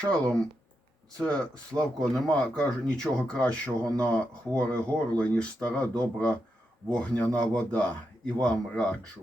Шалом, це Славко, нема каже нічого кращого на хворе горло, ніж стара добра вогняна вода. І вам раджу.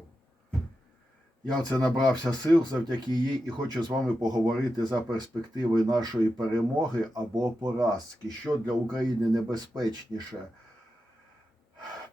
Я оце набрався сил завдяки їй і хочу з вами поговорити за перспективи нашої перемоги або поразки. Що для України небезпечніше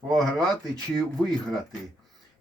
програти чи виграти?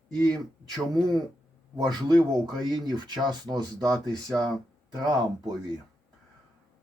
І чому важливо Україні вчасно здатися Трампові?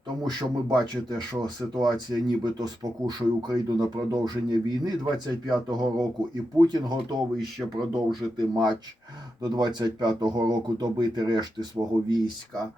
Тому що ми бачите, що ситуація нібито спокушує Україну на продовження війни 25-го року, і Путін готовий ще продовжити матч до 25-го року, добити решти свого війська.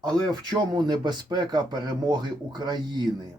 Але в чому небезпека перемоги України?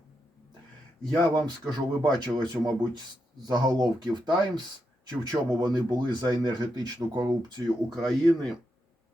Я вам скажу, ви бачили цю, мабуть, з заголовків Таймс, чи в чому вони були за енергетичну корупцію України.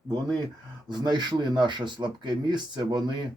Вони знайшли наше слабке місце, вони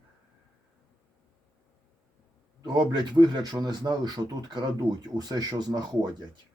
роблять вигляд, що не знали, що тут крадуть усе, що знаходять.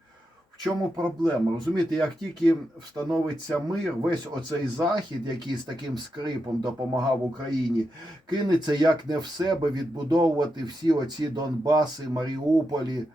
В чому проблема? Розумієте, як тільки встановиться мир, весь оцей захід, який з таким скрипом допомагав Україні, кинеться як не в себе відбудовувати всі оці Донбаси, Маріуполі.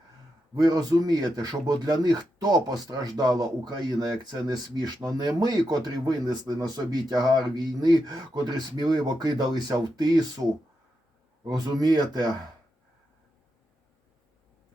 Ви розумієте, що бо для них то постраждала Україна, як це не смішно, не ми, котрі винесли на собі тягар війни, котрі сміливо кидалися в тису. Розумієте?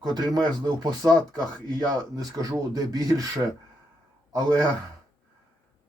Котрі мерзли у посадках, і я не скажу де більше, але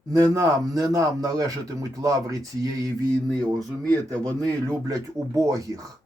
не нам, не нам належатимуть лаври цієї війни. Розумієте, вони люблять убогих.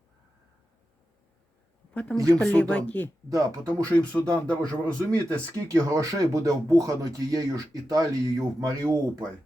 Потому Їм что Судан- Да, тому що їм Судан дороже. Ви розумієте, скільки грошей буде вбухано тією ж Італією в Маріуполь?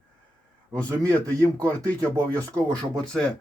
Розумієте, їм кортить обов'язково, щоб оце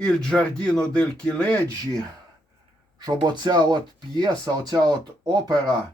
Il Giardino del Chileggi, щоб оця от п'єса, оця от опера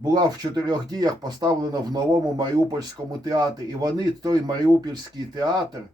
була в чотирьох діях поставлена в новому Маріупольському театрі. І вони той Маріупольський театр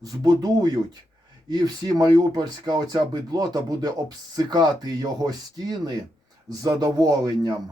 збудують. І всі Маріупольська оця бидлота буде обсикати його стіни з задоволенням.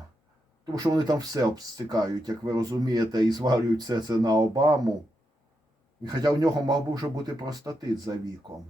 Тому що вони там все обсикають, як ви розумієте, і звалюють все це на Обаму. І хоча в нього мав би вже бути простатит за віком.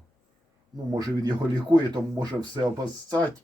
Ну, може, він його лікує, тому може все обоссать.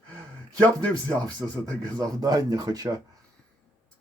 Я б не взявся за таке завдання, хоча.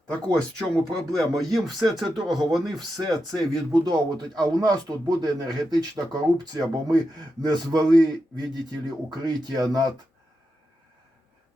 Так ось в чому проблема. Їм все це дорого, вони все це відбудовують, а у нас тут буде енергетична корупція, бо ми не звели, видите укриття над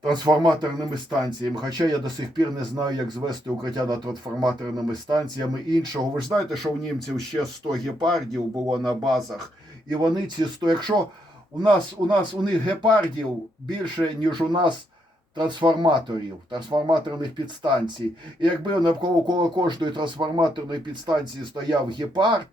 трансформаторними станціями. Хоча я до сих пір не знаю, як звести укриття над трансформаторними станціями іншого. Ви ж знаєте, що в німців ще 100 гепардів було на базах, і вони ці 100, якщо у нас у нас у них гепардів більше, ніж у нас трансформаторів, трансформаторних підстанцій. І якби навколо коло кожної трансформаторної підстанції стояв гепард,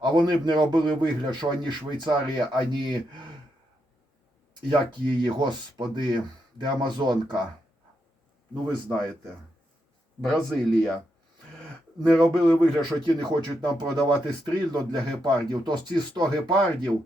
а вони б не робили вигляд, що ані Швейцарія, ані як її, господи, де Амазонка. Ну, ви знаєте, Бразилія. Не робили вигляд, що ті не хочуть нам продавати стрільно для гепардів, то ці 100 гепардів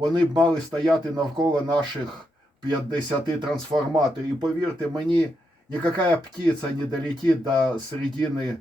вони б мали стояти навколо наших 50 трансформаторів. І повірте мені, никакая птица не долетит до середины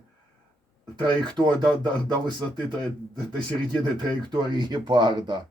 траєкторії, до, до, до тра- до середини траєкторії гепарда.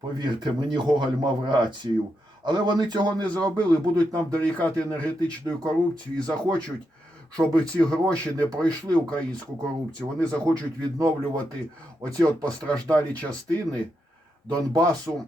Повірте, мені Гоголь мав рацію. Але вони цього не зробили, будуть нам дорікати енергетичною корупцією і захочуть, щоб ці гроші не пройшли українську корупцію. Вони захочуть відновлювати оці от постраждалі частини Донбасу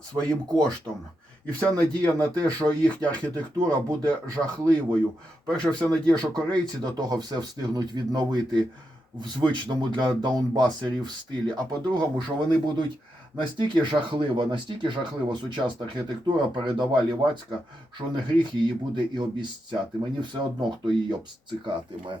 своїм коштом. І вся надія на те, що їхня архітектура буде жахливою. Перше, вся надія, що корейці до того все встигнуть відновити в звичному для даунбасерів стилі. А по-другому, що вони будуть настільки жахлива, настільки жахлива сучасна архітектура, передова лівацька, що не гріх її буде і обіцяти. Мені все одно, хто її обсцикатиме.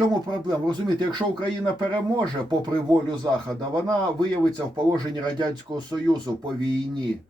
Чому проблема? Розумієте, якщо Україна переможе попри волю Заходу, вона виявиться в положенні Радянського Союзу по війні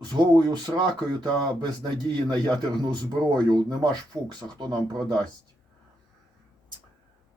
з голою сракою та без надії на ядерну зброю. Нема ж фукса, хто нам продасть.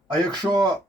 А якщо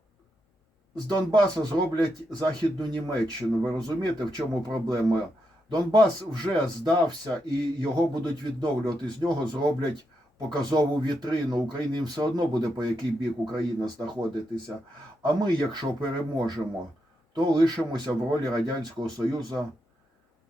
з Донбаса зроблять Західну Німеччину, ви розумієте, в чому проблема? Донбас вже здався і його будуть відновлювати. З нього зроблять показову вітрину. Україні все одно буде по який бік Україна знаходитися. А ми, якщо переможемо, то лишимося в ролі Радянського Союзу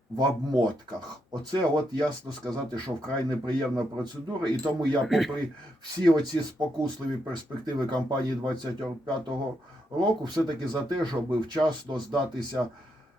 в обмотках. Оце от ясно сказати, що вкрай неприємна процедура, і тому я, попри всі оці спокусливі перспективи кампанії 25-го року, все-таки за те, щоб вчасно здатися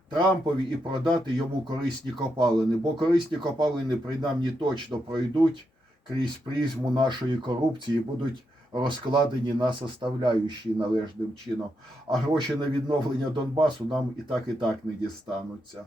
Трампові і продати йому корисні копалини. Бо корисні копалини, принаймні, точно пройдуть крізь призму нашої корупції, будуть розкладені на составляючі належним чином. А гроші на відновлення Донбасу нам і так і так не дістануться.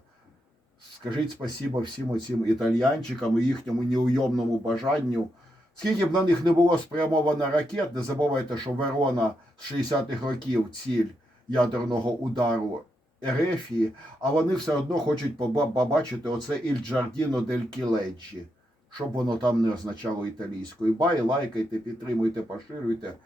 Скажіть спасіба всім оцим італьянчикам і їхньому неуйомному бажанню. Скільки б на них не було спрямовано ракет, не забувайте, що Верона з 60-х років ціль ядерного удару Ерефії, а вони все одно хочуть побачити оце Іль Джардіно дель Кіледжі, щоб воно там не означало італійською. Бай, лайкайте, підтримуйте, поширюйте,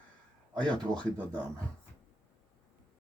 а я трохи додам.